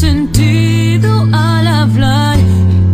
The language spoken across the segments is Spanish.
sentido al hablar,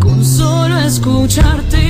con solo escucharte.